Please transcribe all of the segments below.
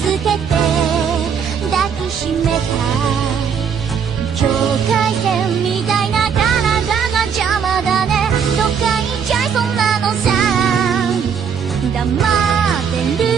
つけて抱きしめた境界線みたいな体が邪魔だね。どっか行っちゃいそうなのさ。黙ってる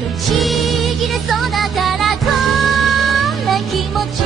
とちぎれそうだからこんな気持ち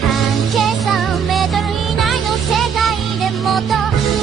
半径3メートル以内の世界でもっと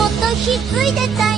もっとひっついてたい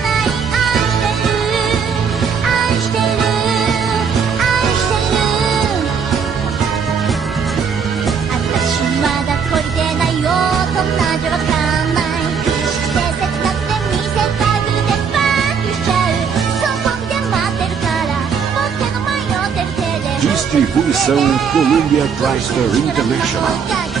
Distribuição Columbia Chrysler International.